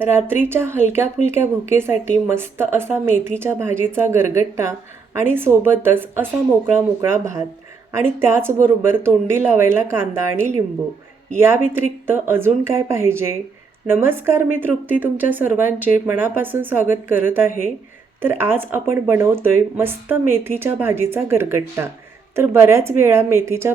रात्रीच्या हलक्या फुलक्या भुकेसाठी मस्त असा मेथीच्या भाजीचा गरगट्टा आणि सोबतच असा मोकळा मोकळा भात आणि त्याचबरोबर तोंडी लावायला कांदा आणि लिंबू. या व्यतिरिक्त अजून काय पाहिजे? नमस्कार मी तृप्ती तुमच्या सर्वांचे मनापासून स्वागत करत आहे. तर आज आपण बनवतोय मस्त मेथीच्या भाजीचा गरगट्टा. तर बऱ्याच वेळा मेथीच्या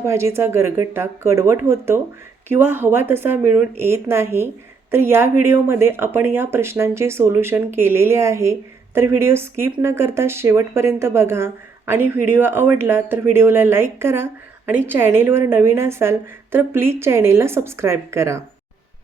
भाजीचा गरगट्टा कडवट होतो किंवा हवा तसा मिळून येत नाही तर या व्हिडिओमध्ये आपण या प्रश्नांचे सोल्युशन केलेले आहे. तर व्हिडिओ स्किप न करता शेवटपर्यंत बघा. आणि व्हिडिओ आवडला तर व्हिडिओला लाईक करा आणि चॅनेलवर नवीन असाल तर प्लीज चॅनेलला सबस्क्राईब करा.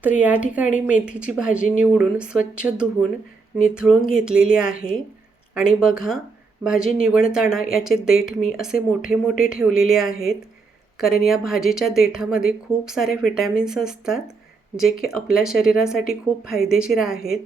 तर या ठिकाणी मेथीची भाजी निवडून स्वच्छ धुवून निथळून घेतलेली आहे. आणि बघा भाजी निवडताना याचे देठ मी असे मोठे मोठे ठेवलेले आहेत. कारण या भाजीच्या देठामध्ये खूप सारे व्हिटॅमिन्स असतात. जे की आपल्या शरीरासाठी खूप फायदेशीर आहेत.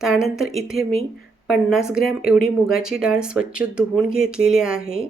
त्यानंतर इथे मी पन्नास ग्रॅम एवढी मुगाची डाळ स्वच्छ धुवून घेतलेली आहे.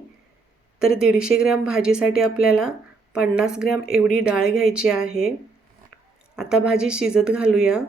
तर दीडशे ग्रॅम भाजीसाठी आपल्याला पन्नास ग्रॅम एवढी डाळ घ्यायची आहे. आता भाजी शिजत घालूया.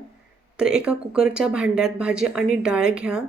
तर एका कुकरच्या भांड्यात भाजी आणि डाळ घ्या.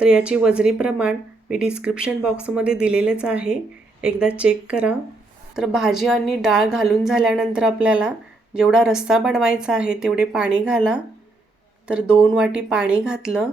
तर याची वजनी प्रमाण मी डिस्क्रिप्शन बॉक्समध्ये दिलेलेच आहे. एकदा चेक करा. तर भाजी आणि डाळ घालून झाल्यानंतर आपल्याला जेवढा रस्सा बनवायचा आहे तेवढे पाणी घाला. तर दोन वाटी पाणी घातलं.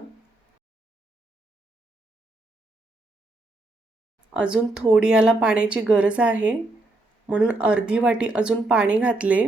अजून थोडी याला पाण्याची गरज आहे. म्हणून अर्धी वाटी अजून पाणी घातले.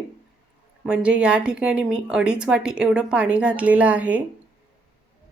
म्हणजे या ठिकाणी मी अडीच वाटी एवढं पाणी घातलेलं आहे.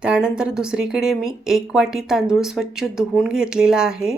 त्यानंतर दुसरीकडे मी एक वाटी तांदूळ स्वच्छ धुवून घेतलेला आहे.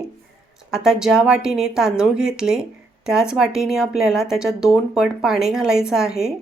आता ज्या वाटीने तांदूळ घेतले त्याच वाटीने आपल्याला त्याच्यात दोन पट पाणी घालायचं आहे.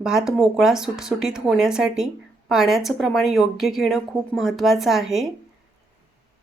भात मोकळा सुटसुटीत होण्यासाठी पाण्याचं प्रमाण योग्य घेणं खूप महत्त्वाचं आहे.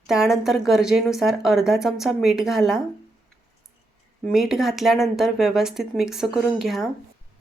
त्यानंतर गरजेनुसार अर्धा चमचा मीठ घाला. मीठ घातल्यानंतर व्यवस्थित मिक्स करून घ्या.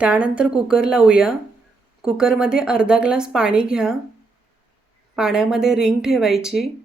त्यानंतर कुकर लावूया. कुकरमध्ये अर्धा ग्लास पाणी घ्या. पाण्यामध्ये रिंग ठेवायची.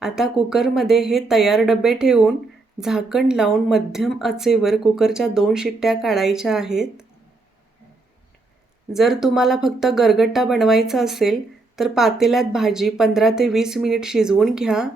आता कुकरमध्ये हे तयार डबे ठेवून झाकण लावून मध्यम आचेवर कुकरच्या दोन शिट्ट्या काढायच्या आहेत. जर तुम्हाला फक्त गरगट्टा बनवायचा असेल तर पातेल्यात भाजी पंधरा ते वीस मिनिट शिजवून घ्या.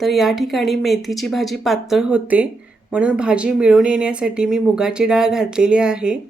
तर या ठिकाणी मेथीची भाजी पातळ होते म्हणून भाजी मिळून येण्यासाठी मी मुगाची डाळ घातलेली आहे.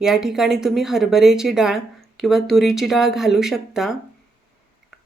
या ठिकाणी तुम्ही हरभऱ्याची डाळ किंवा तुरीची डाळ घालू शकता.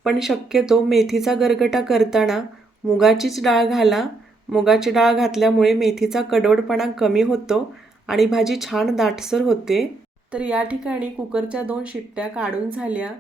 पण शक्यतो मेथीचा गरगटा करताना मुगाचीच डाळ घाला. मुगाची डाळ घातल्यामुळे मेथीचा कडवडपणा कमी होतो आणि भाजी छान दाटसर होते. तर या ठिकाणी कुकरच्या दोन शिट्ट्या काढून झाल्या.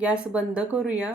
गॅस बंद करूया.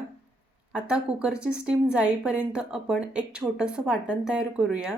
आता कुकरची स्टीम जाईपर्यंत आपण एक छोटंसं वाटण तयार करूया.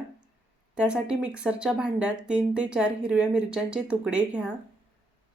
त्यासाठी मिक्सरच्या भांड्यात तीन ते चार हिरव्या मिरच्यांचे तुकडे घ्या.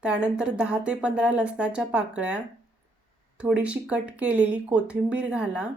त्यानंतर दहा ते पंधरा लसणाच्या पाकळ्या. थोडीशी कट केलेली कोथिंबीर घाला.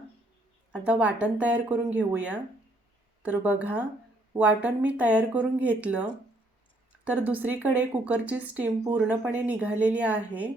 आता वाटण तयार करून घेऊया. तर बघा वाटण मी तयार करून घेतलं. तर दुसरीकडे कुकरची स्टीम पूर्णपणे निघालेली आहे.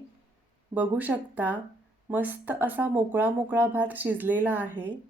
बघू शकता मस्त असा मोकळा मोकळा भात शिजलेला आहे.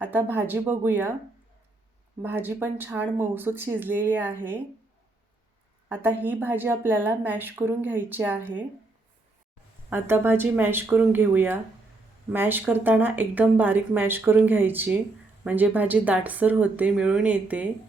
आता भाजी बघूया. भाजी पण छान मऊसूत शिजलेली आहे. आता ही भाजी आपल्याला मॅश करून घ्यायची आहे. आता भाजी मॅश करून घेऊया. मॅश करताना एकदम बारीक मॅश करून घ्यायची. म्हणजे भाजी दाटसर होते मिळून येते.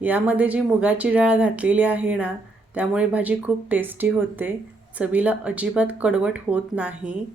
यामध्ये जी मुगाची डाळ घातलेली आहे ना त्यामुळे भाजी खूप टेस्टी होते. चवीला अजिबात कडवट होत नाही.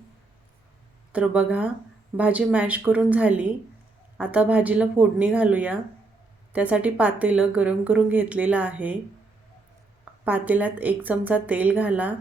तर बघा भाजी मॅश करून झाली. आता भाजीला फोडणी घालूया. त्यासाठी पातेलं गरम करून घेतलेलं आहे. पातेल्यात एक चमचा तेल घाला.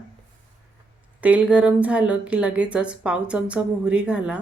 तेल गरम झालं की लगेचच पाव चमचा मोहरी घाला.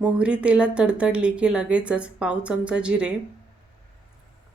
मोहरी तेलात तडतडली की लगेचच पाव चमचा जिरे.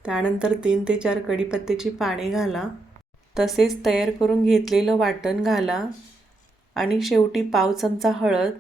त्यानंतर तीन ते चार कढीपत्त्याची पाने घाला. तसेच तयार करून घेतलेलं वाटण घाला. आणि शेवटी पाव चमचा हळद.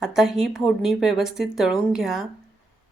आता ही फोडणी व्यवस्थित तळून घ्या.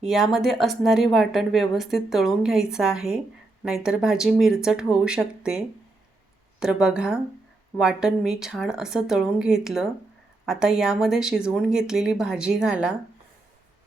यामध्ये असणारी वाटण व्यवस्थित तळून घ्यायचं आहे नाहीतर भाजी मिरचट होऊ शकते. तर बघा वाटण मी छान असं तळून घेतलं. आता यामध्ये शिजवून घेतलेली भाजी घाला.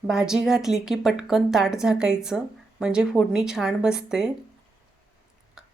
भाजी घातली की पटकन ताट झाकायचं म्हणजे फोडणी छान बसते.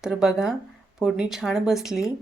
तर बघा फोडणी छान बसली.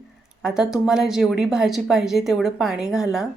आता तुम्हाला जेवढी भाजी पाहिजे तेवढं पाणी घाला.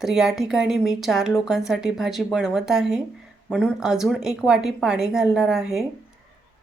तर या ठिकाणी मी चार लोकांसाठी भाजी बनवत आहे. म्हणून अजून एक वाटी पाणी घालणार आहे.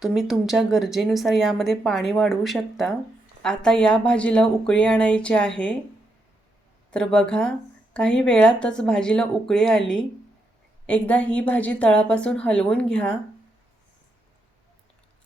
तुम्ही तुमच्या गरजेनुसार यामध्ये पाणी वाढवू शकता. आता या भाजीला उकळी आणायची आहे. तर बघा काही वेळातच भाजीला उकळी आली. एकदा ही भाजी तळापासून हलवून घ्या.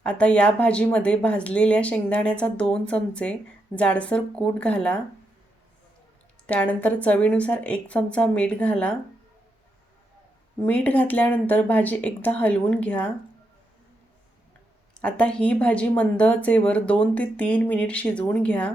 आता या भाजीमध्ये भाजलेल्या शेंगदाण्याचा दोन चमचे जाडसर कूट घाला. त्यानंतर चवीनुसार एक चमचा मीठ घाला. मीठ घातल्यानंतर भाजी एकदा हलवून घ्या. आता ही भाजी मंद आचेवर दोन ते तीन मिनिट शिजवून घ्या.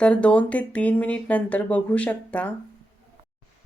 तर दोन ते तीन मिनिट नंतर बघू शकता.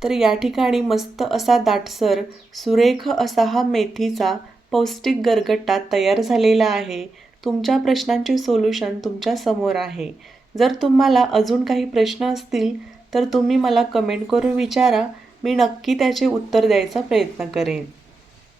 तर या ठिकाणी मस्त असा दाटसर सुरेख असा हा मेथीचा पौष्टिक गरगट्टा तयार झालेला आहे. तुमच्या प्रश्नांचे सोल्युशन तुमच्यासमोर आहे. जर तुम्हाला अजून काही प्रश्न असतील तर तुम्ही मला कमेंट करून विचारा. मी नक्की त्याचे उत्तर द्यायचा प्रयत्न करेन.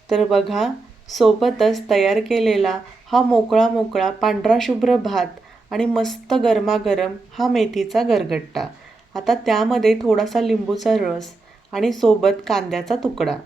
तर बघा सोबतच तयार केलेला हा मोकळा मोकळा पांढरा शुभ्र भात आणि मस्त गरमागरम हा मेथीचा गरगट्टा. आता त्यामध्ये थोडासा लिंबूचा रस आणि सोबत कांद्याचा तुकडा.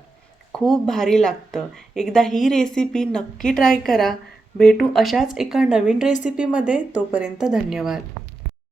खूप भारी लागतं. एकदा ही रेसिपी नक्की ट्राय करा. भेटू अशाच एका नवीन रेसिपीमध्ये. तोपर्यंत धन्यवाद.